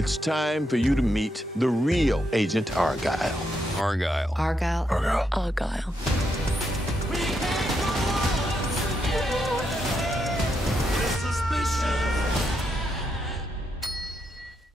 It's time for you to meet the real Agent Argyle. Argyle. Argyle. Argyle. Argyle.